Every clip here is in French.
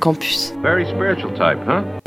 Campus. Very spiritual type, huh?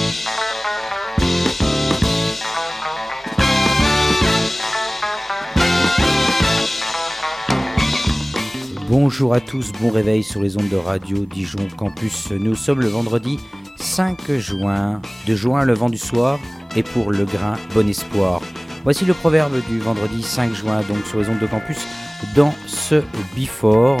Bonjour à tous, bon réveil sur les ondes de radio Dijon Campus. Nous sommes le vendredi 5 juin. De juin, le vent du soir, et pour le grain, bon espoir. Voici le proverbe du vendredi 5 juin, donc sur les ondes de campus, dans ce Before.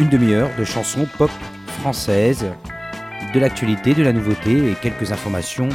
Une demi-heure de chansons pop françaises, de l'actualité, de la nouveauté et quelques informations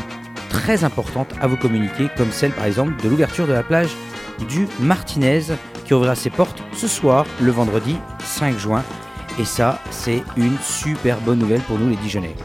très importantes à vous communiquer, comme celle par exemple de l'ouverture de la plage du Martinez qui ouvrira ses portes ce soir, le vendredi 5 juin. Et ça, c'est une super bonne nouvelle pour nous les Dijonais.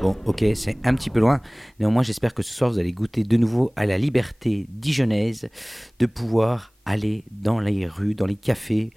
Bon, ok, c'est un petit peu loin. Néanmoins, j'espère que ce soir, vous allez goûter de nouveau à la liberté dijonnaise de pouvoir aller dans les rues, dans les cafés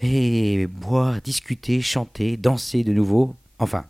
et boire, discuter, chanter, danser de nouveau. Enfin,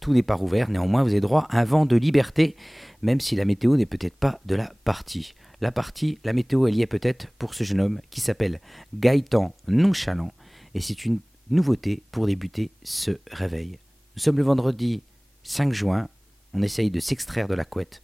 tout n'est pas rouvert. Néanmoins, vous avez droit à un vent de liberté, même si la météo n'est peut-être pas de la partie. La partie, la météo, elle y est peut-être pour ce jeune homme qui s'appelle Gaëtan Nonchalant. Et c'est une nouveauté pour débuter ce réveil. Nous sommes le vendredi 5 juin. On essaye de s'extraire de la couette.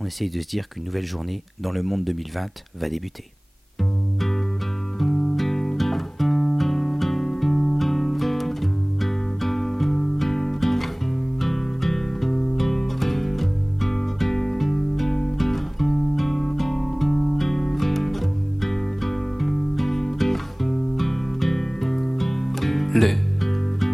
On essaye de se dire qu'une nouvelle journée dans le monde 2020 va débuter.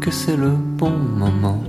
Que c'est le bon moment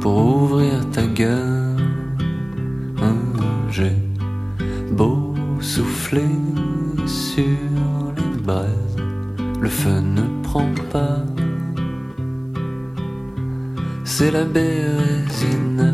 pour ouvrir ta gueule Ah, J'ai beau souffler sur les braises, le feu ne prend pas c'est la bérésina.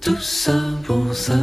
Tout ça pour ça,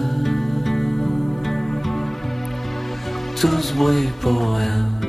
tout ce bruit pour rien.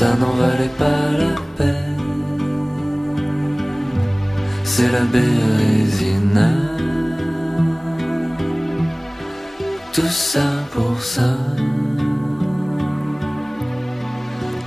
Ça n'en valait pas la peine. C'est la bérésina. Tout ça pour ça.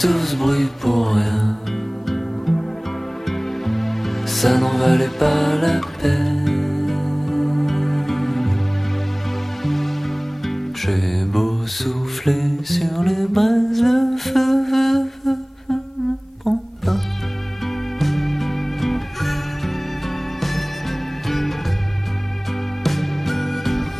tout ce bruit pour rien. Ça n'en valait pas la peine. J'ai beau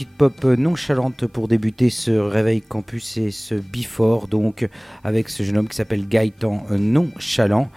petite pop nonchalante pour débuter ce réveil campus et ce before, donc avec ce jeune homme qui s'appelle Gaëtan Nonchalant.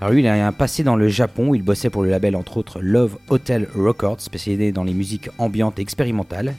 Alors lui, il a un passé dans le Japon, il bossait pour le label entre autres Love Hotel Records, spécialisé dans les musiques ambiantes et expérimentales.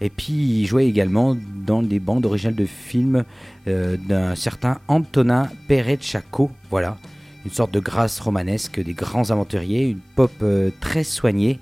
Et puis il jouait également dans des bandes originales de films euh, d'un certain Antonin Perecciacco, voilà, une sorte de grâce romanesque des grands aventuriers, une pop euh, très soignée.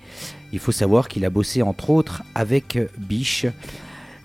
Il faut savoir qu'il a bossé entre autres avec Biche,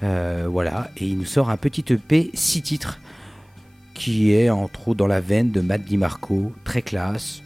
euh, voilà, et il nous sort un petit EP 6 titres qui est entre autres dans la veine de Matt DiMarco, très classe.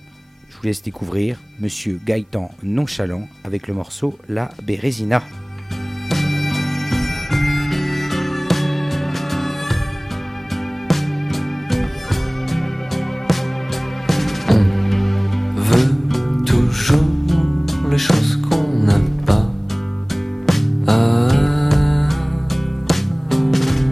Je vous laisse découvrir Monsieur Gaëtan Nonchalant avec le morceau La Bérésina.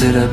C'est la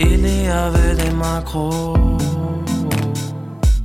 il y avait des macros,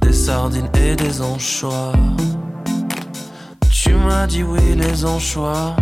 des sardines et des anchois. Tu m'as dit oui, les anchois,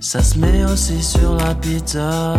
ça se met aussi sur la pizza.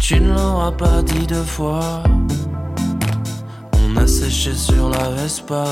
Tu ne l'auras pas dit deux fois, on a séché sur la Vespa.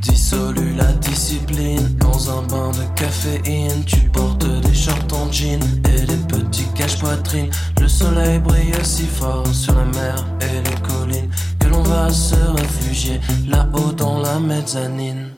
Dissolu la discipline dans un bain de caféine. Tu portes des shorts et des petits cache-poitrine. Le soleil brille si fort sur la mer et les collines que l'on va se réfugier là-haut dans la mezzanine.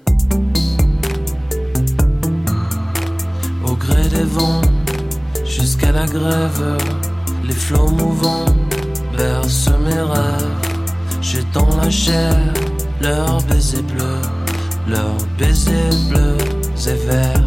Au gré des vents, jusqu'à la grève, les flots mouvants bercent mes rêves. J'ai la chair leurs baisers bleus, leurs baisers bleus et verts,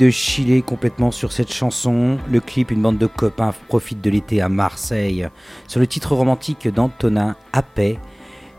de chiller complètement sur cette chanson. Le clip, une bande de copains profite de l'été à Marseille. Sur le titre romantique d'Antonin Appet,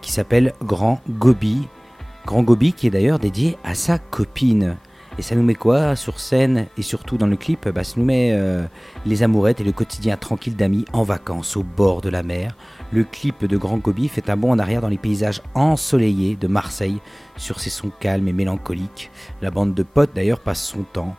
qui s'appelle Grand Gobi. Grand Gobi qui est d'ailleurs dédié à sa copine. Et ça nous met quoi sur scène et surtout dans le clip? Bah, Ça nous met euh, les amourettes et le quotidien tranquille d'amis en vacances au bord de la mer. Le clip de Grand Gobi fait un bond en arrière dans les paysages ensoleillés de Marseille sur ses sons calmes et mélancoliques. La bande de potes d'ailleurs passe son temps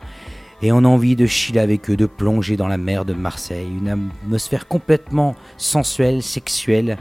et on a envie de chiller avec eux, de plonger dans la mer de Marseille. Une atmosphère complètement sensuelle, sexuelle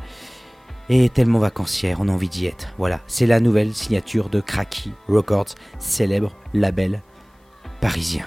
et tellement vacancière, on a envie d'y être. Voilà, c'est la nouvelle signature de Cracky Records, célèbre label parisien.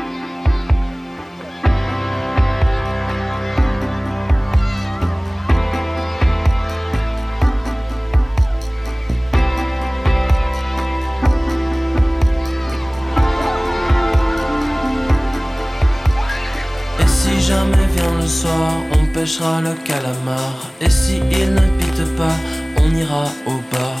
Pêchera le calamar. Et si il ne pas, on ira au bar.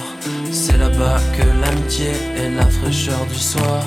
C'est là-bas que l'amitié et la fraîcheur du soir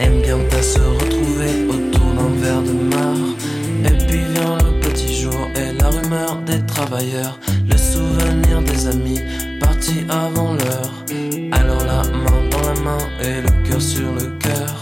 aiment bien à se retrouver autour d'un verre de mar. Et puis vient le petit jour et la rumeur des travailleurs, le souvenir des amis partis avant l'heure. Alors la main dans la main et le cœur sur le cœur.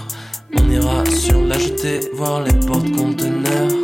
On ira sur la jetée voir les portes-conteneurs. Gobi,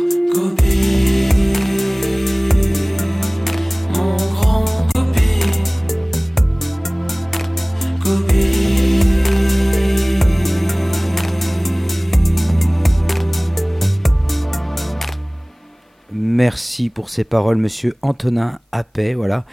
Merci pour ces paroles, monsieur Antonin Appet, voilà.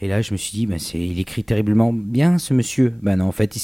Et là, je me suis dit, ben, il écrit terriblement bien, ce monsieur. Ben non, en fait,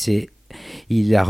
il a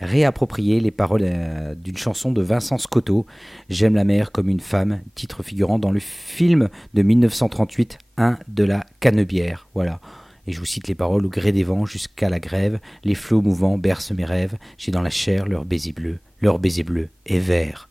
réapproprié les paroles euh, d'une chanson de Vincent Scotto, J'aime la mer comme une femme, titre figurant dans le film de 1938, Un de la Canebière. Voilà. Et je vous cite les paroles au gré des vents jusqu'à la grève, les flots mouvants bercent mes rêves, j'ai dans la chair leur baiser bleu, leur baiser bleu et vert.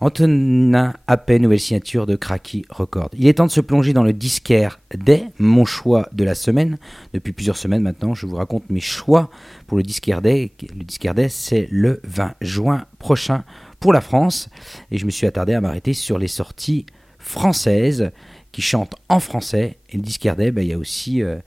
Antonin Appel, nouvelle signature de Cracky Record. Il est temps de se plonger dans le disquaire dès mon choix de la semaine. Depuis plusieurs semaines maintenant, je vous raconte mes choix pour le disquaire Day. Le disquaire Day, c'est le 20 juin prochain pour la France. Et je me suis attardé à m'arrêter sur les sorties françaises qui chantent en français. Et le disquaire Day, ben, il y a aussi euh,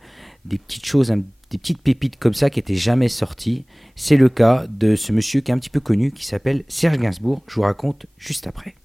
des petites choses un des petites pépites comme ça qui n'étaient jamais sorties. C'est le cas de ce monsieur qui est un petit peu connu qui s'appelle Serge Gainsbourg. Je vous raconte juste après.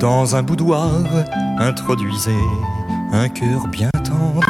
Dans un boudoir, introduisez un cœur bien tendre.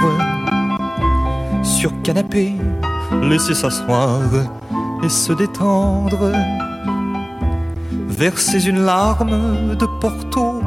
Sur canapé, laissez s'asseoir se détendre. Versez une larme de Porto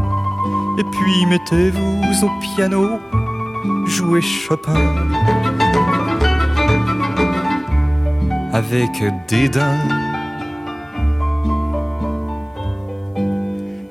et puis mettez-vous au piano, jouez Chopin. Avec dédain.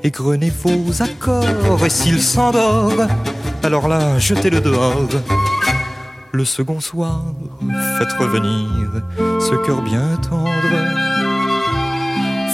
Égrenez vos accords et s'il s'endort, alors là, jetez-le dehors. Le second soir, faites revenir ce cœur bien.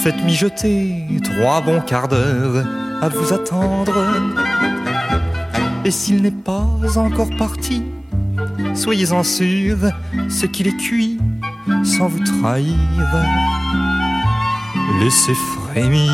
Faites mijoter trois bons quarts d'heure à vous attendre. Et s'il n'est pas encore parti, soyez-en sûr, c'est qu'il est cuit sans vous trahir. Laissez frémir.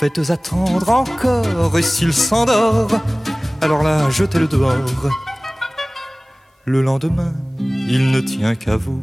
Faites attendre encore, et s'il s'endort, alors là, jetez-le dehors. Le lendemain, il ne tient qu'à vous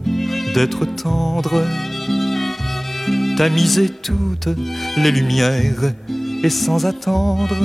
d'être tendre. Tamisez toutes les lumières et sans attendre.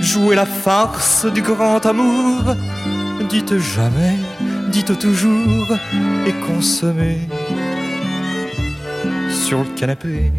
Jouez la farce du grand amour. Dites jamais, dites toujours et consommez sur le canapé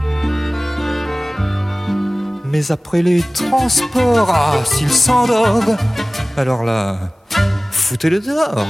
mais après les transports, ah, s'il s'endort, alors là, foutez-le dehors.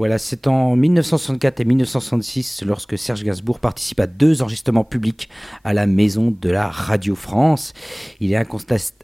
Voilà, c'est en 1964 et 1966 lorsque Serge Gainsbourg participe à deux enregistrements publics à la Maison de la Radio France. Il est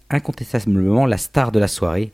incontestablement la star de la soirée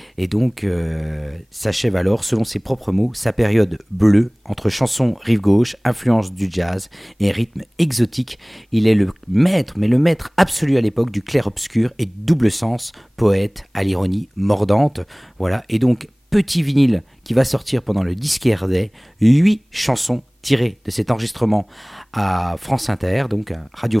et donc euh, s'achève alors, selon ses propres mots, sa période bleue entre chansons rive gauche, influence du jazz et rythme exotique. Il est le maître, mais le maître absolu à l'époque du clair-obscur et double sens, poète à l'ironie mordante. Voilà, et donc petit vinyle qui va sortir pendant le disquaire Day, 8 chansons tirées de cet enregistrement à France Inter, donc Radio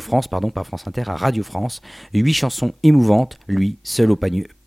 France, pardon, pas France Inter, à Radio France. 8 chansons émouvantes, lui, seul au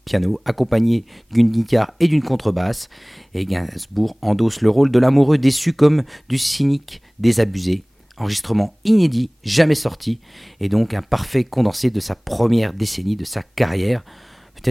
piano, accompagné d'une guitare et d'une contrebasse. Et Gainsbourg endosse le rôle de l'amoureux déçu comme du cynique désabusé. Enregistrement inédit, jamais sorti, et donc un parfait condensé de sa première décennie, de sa carrière.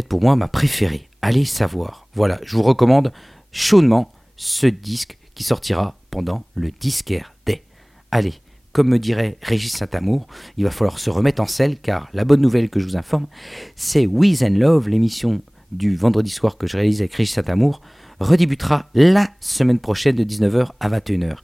Pour moi ma préférée. Allez savoir. Voilà, je vous recommande chaudement ce disque qui sortira pendant le Disquaire Day. Allez, comme me dirait Régis Saint-Amour, il va falloir se remettre en selle car la bonne nouvelle que je vous informe, c'est Wiz and Love, l'émission du vendredi soir que je réalise avec Régis Saint-Amour, redébutera la semaine prochaine de 19h à 21h.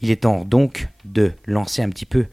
Il est temps donc de lancer un petit peu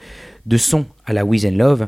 de son à la Wiz and Love,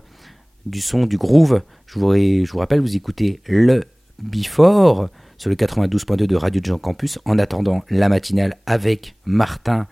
du son, du groove. Je vous, rappelle, vous écoutez le Before sur le 92.2 de Radio Jean Campus en attendant la matinale avec Martin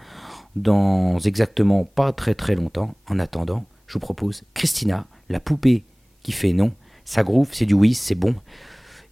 dans exactement pas très très longtemps. En attendant, je vous propose Christina, la poupée qui fait non. Ça groove, c'est du oui, c'est bon.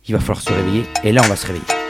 Il va falloir se réveiller et là on va se réveiller.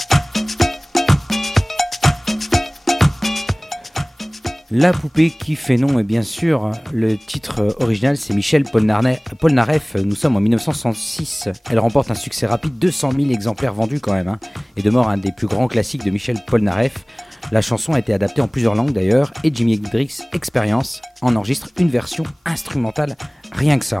La poupée qui fait nom, et bien sûr, le titre original c'est Michel Polnareff. Nous sommes en 1966. Elle remporte un succès rapide, 200 000 exemplaires vendus quand même, hein, et demeure un des plus grands classiques de Michel Polnareff. La chanson a été adaptée en plusieurs langues d'ailleurs, et Jimi Hendrix Experience en enregistre une version instrumentale, rien que ça.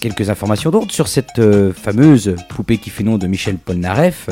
Quelques informations d'autres sur cette euh, fameuse poupée qui fait nom de Michel Polnareff.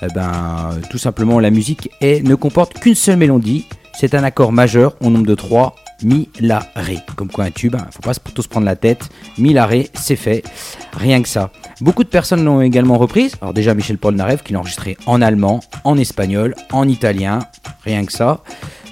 Eh ben, tout simplement, la musique ne comporte qu'une seule mélodie, c'est un accord majeur au nombre de 3, Mi, La, Ré. Comme quoi un tube, hein, faut pas tous se prendre la tête. Mi, La, Ré, c'est fait. Rien que ça. Beaucoup de personnes l'ont également reprise. Alors déjà Michel Polnareff qui l'a enregistré en allemand, en espagnol, en italien. Rien que ça.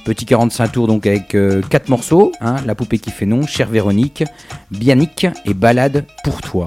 Petit 45 tours donc avec 4 euh, morceaux, hein. La poupée qui fait nom, Chère Véronique, Bianic et Balade pour toi.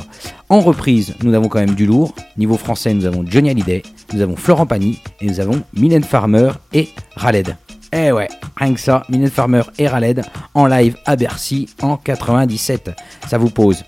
En reprise, nous avons quand même du lourd. Niveau français, nous avons Johnny Hallyday, nous avons Florent Pagny et nous avons Mylène Farmer et Raled. Eh ouais, rien que ça, Mylène Farmer et Raled en live à Bercy en 97. Ça vous pose.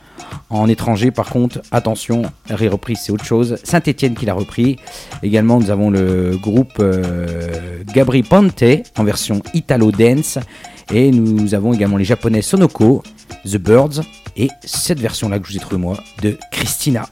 En étranger, par contre, attention, reprise c'est autre chose. Saint-Etienne qui l'a repris. Également, nous avons le groupe euh, Gabri Ponte en version Italo Dance. Et nous avons également les japonais Sonoko, The Birds et cette version-là que je vous ai trouvée moi de Christina.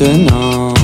Maintenant.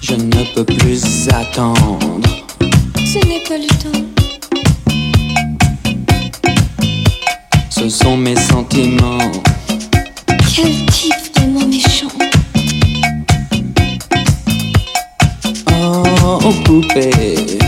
Je ne peux plus attendre. Ce n'est pas le temps. Ce sont mes sentiments. Quel type vraiment méchant. Oh, poupée. poupée.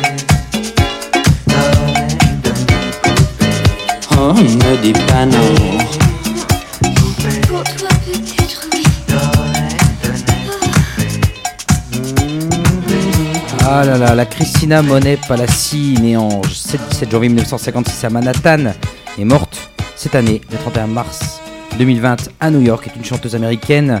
La Christina Monet Palassi, née en 7 17 janvier 1956 à Manhattan, est morte cette année, le 31 mars 2020 à New York, est une chanteuse américaine,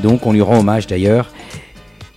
donc on lui rend hommage d'ailleurs.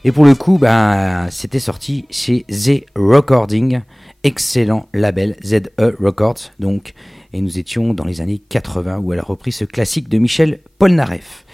Et pour le coup, ben, c'était sorti chez The Recording, excellent label ZE Records, donc, et nous étions dans les années 80 où elle a repris ce classique de Michel Polnareff.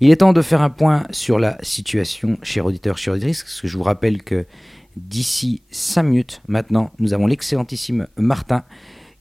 Il est temps de faire un point sur la situation chez auditeurs, chez auditrices, parce que je vous rappelle que d'ici 5 minutes maintenant, nous avons l'excellentissime Martin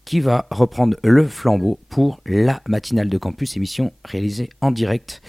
qui va reprendre le flambeau pour la matinale de campus, émission réalisée en direct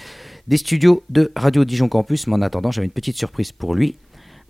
des studios de Radio Dijon Campus. Mais en attendant, j'avais une petite surprise pour lui.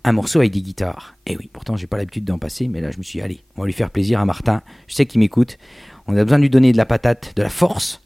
Un morceau avec des guitares. Et oui, pourtant, j'ai pas l'habitude d'en passer, mais là, je me suis dit, allez, on va lui faire plaisir à Martin. Je sais qu'il m'écoute. On a besoin de lui donner de la patate, de la force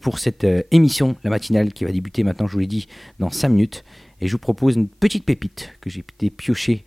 pour cette euh, émission, la matinale, qui va débuter maintenant, je vous l'ai dit, dans 5 minutes. Et je vous propose une petite pépite que j'ai été piocher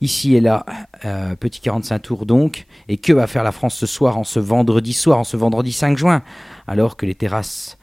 ici et là, euh, petit 45 tours donc. Et que va faire la France ce soir, en ce vendredi soir, en ce vendredi 5 juin, alors que les terrasses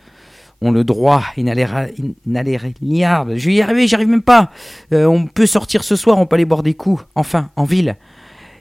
ont le droit inaliénable. Je vais y arriver, j'y arrive même pas. Euh, on peut sortir ce soir, on peut aller boire des coups, enfin, en ville,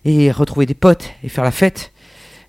et retrouver des potes et faire la fête.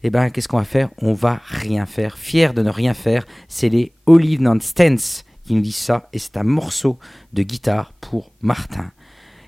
Eh ben, qu'est-ce qu'on va faire? On va rien faire. Fier de ne rien faire, c'est les Olive Nonstance qui nous disent ça, et c'est un morceau de guitare pour Martin.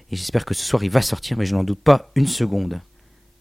Et j'espère que ce soir il va sortir, mais je n'en doute pas une seconde.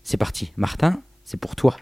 C'est parti, Martin, c'est pour toi.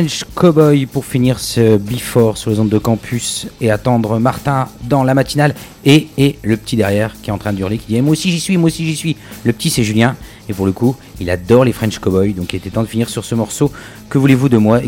French Cowboys pour finir ce Before sur les ondes de campus et attendre Martin dans la matinale et, et le petit derrière qui est en train de hurler qui dit eh, Moi aussi j'y suis, moi aussi j'y suis. Le petit c'est Julien et pour le coup il adore les French Cowboys donc il était temps de finir sur ce morceau. Que voulez-vous de moi?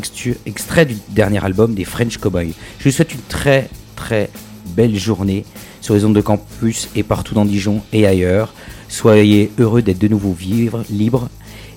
Extrait du dernier album des French Cowboys. Je vous souhaite une très très belle journée sur les ondes de campus et partout dans Dijon et ailleurs. Soyez heureux d'être de nouveau vivre, libre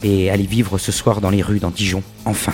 et allez vivre ce soir dans les rues dans Dijon, enfin.